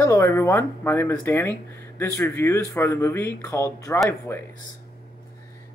Hello everyone, my name is Danny. This review is for the movie called Driveways.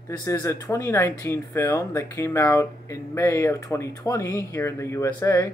This is a 2019 film that came out in May of 2020 here in the USA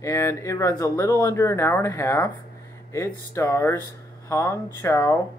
and it runs a little under an hour and a half. It stars Hong Chau,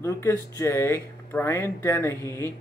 Lucas Jaye, Brian Dennehy,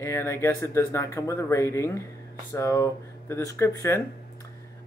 and I guess it does not come with a rating. So the description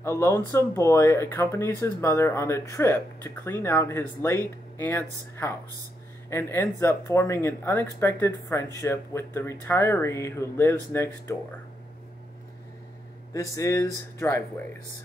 a lonesome boy accompanies his mother on a trip to clean out his late aunt's house and ends up forming an unexpected friendship with the retiree who lives next door. This is Driveways.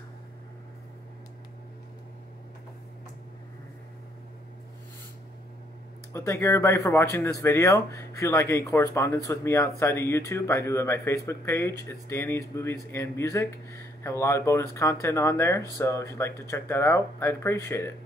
Well, thank you everybody for watching this video. If you'd like any correspondence with me outside of YouTube, I do have my Facebook page. It's Danny's Movies and Music. Have a lot of bonus content on there, so if you'd like to check that out, I'd appreciate it.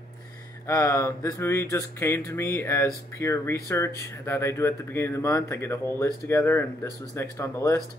Uh, this movie just came to me as pure research that I do at the beginning of the month. I get a whole list together, and this was next on the list.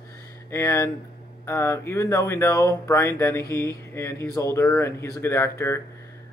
And uh, even though we know Brian Dennehy, and he's older, and he's a good actor,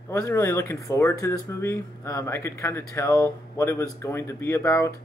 I wasn't really looking forward to this movie. Um, I could kind of tell what it was going to be about,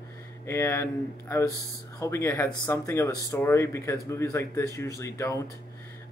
and I was hoping it had something of a story because movies like this usually don't.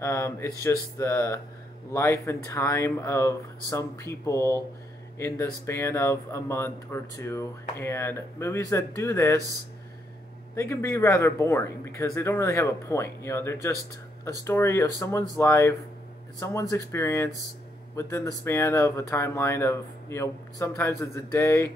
Um, it's just the life and time of some people in the span of a month or two, and movies that do this, they can be rather boring because they don't really have a point. You know, they're just a story of someone's life, someone's experience within the span of a timeline of you know sometimes it's a day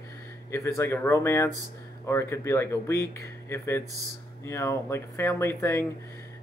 if it's like a romance or it could be like a week if it's you know like a family thing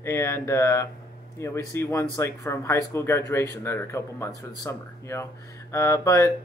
and uh, you know we see ones like from high school graduation that are a couple months for the summer you know? Uh, but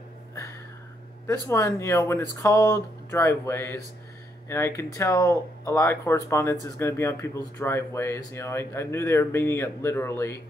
this one you know when it's called driveways and I can tell a lot of correspondence is going to be on people's driveways you know I, I knew they were meaning it literally.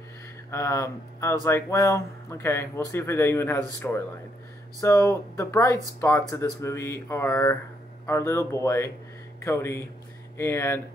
Um, I was like, well, okay, we'll see if it even has a storyline. So the bright spots of this movie are our little boy, Cody, and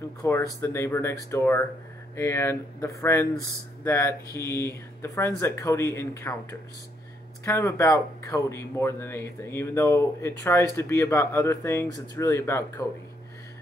of course the neighbor next door, and the friends that he, the friends that Cody encounters. It's kind of about Cody more than anything. Even though it tries to be about other things, it's really about Cody.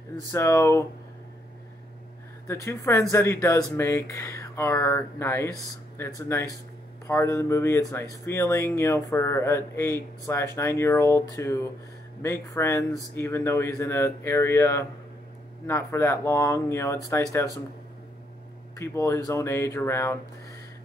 And so the two friends that he does make are nice. It's a nice part of the movie. It's a nice feeling, you know, for an eight slash nine year old to make friends, even though he's in an area not for that long. You know, it's nice to have some people his own age around.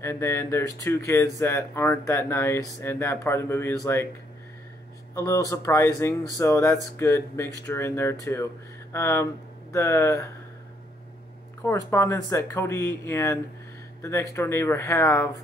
And then there's two kids that aren't that nice, and that part of the movie is like a little surprising. So that's good mixture in there too. Um, the correspondence that Cody and the next door neighbor have,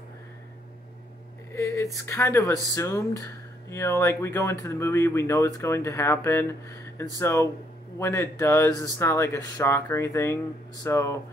it's kind of assumed. You know, like we go into the movie, we know it's going to happen, and so when it does, it's not like a shock or anything. So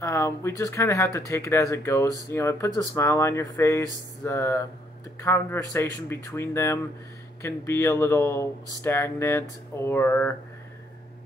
um, we just kind of have to take it as it goes. You know, it puts a smile on your face. The the conversation between them can be a little stagnant or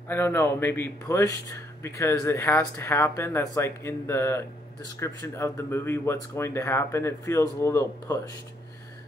I don't know, maybe pushed because it has to happen. That's like in the description of the movie what's going to happen. It feels a little pushed.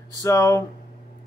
So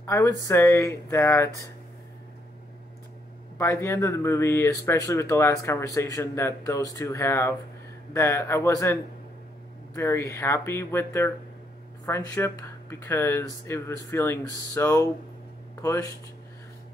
I would say that by the end of the movie, especially with the last conversation that those two have, that I wasn't very happy with their friendship because it was feeling so pushed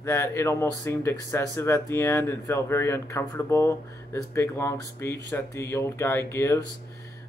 that it almost seemed excessive at the end and felt very uncomfortable. This big long speech that the old guy gives.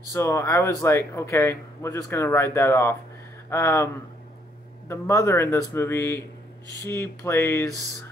So I was like, okay, we're just to ride that off. Um, the mother in this movie, she plays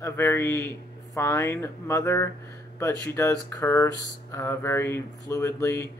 a very fine mother, but she does curse uh, very fluidly.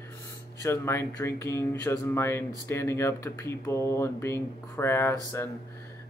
She doesn't mind drinking. She doesn't mind standing up to people and being crass. And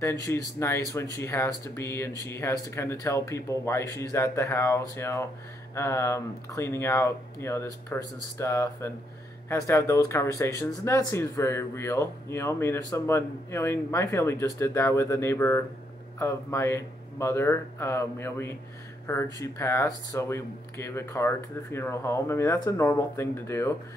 then she's nice when she has to be, and she has to kind of tell people why she's at the house, you know um, cleaning out you know this person's stuff and has to have those conversations and that seems very real you know I mean if someone you know I mean my family just did that with a neighbor of my mother um, you know we heard she passed so we gave a card to the funeral home. I mean that's a normal thing to do.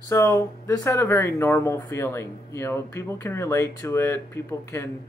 So this had a very normal feeling you know people can relate to it people can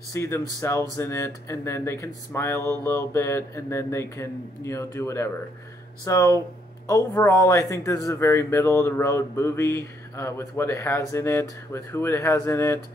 see themselves in it and then they can smile a little bit and then they can you know do whatever. So overall i think this is a very middle of the road movie uh, with what it has in it with who it has in it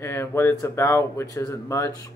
and what it's about which isn't much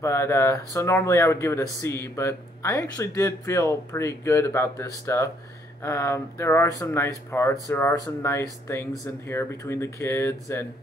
but uh, so normally i would give it a c but i actually did feel pretty good about this stuff um, there are some nice parts there are some nice things in here between the kids and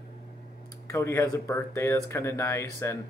Cody has a birthday that's kind of nice, and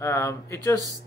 um, it just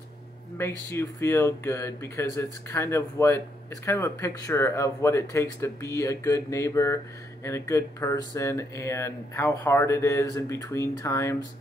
makes you feel good because it's kind of what it's kind of a picture of what it takes to be a good neighbor and a good person, and how hard it is in between times.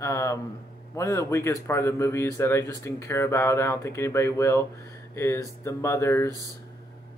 Um, one of the weakest part of the movies that I just didn't care about, I don't think anybody will, is the mother's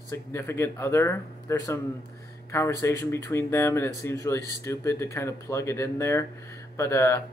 significant other. There's some conversation between them, and it seems really stupid to kind of plug it in there. But uh,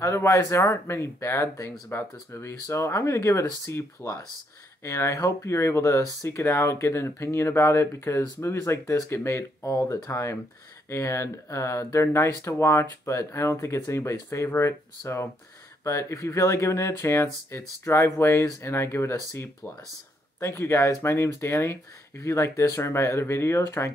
otherwise, there aren't many bad things about this movie, so I'm going to give it a C plus. And I hope you're able to seek it out, get an opinion about it, because movies like this get made all the time, and uh, they're nice to watch, but I don't think it's anybody's favorite. So, but if you feel like giving it a chance, it's Driveways, and I give it a C plus. Thank you guys. My name's Danny. If you like this or any of my other videos, try and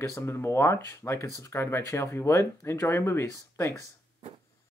give some of them a watch. Like and subscribe to my channel if you would. Enjoy your movies. Thanks.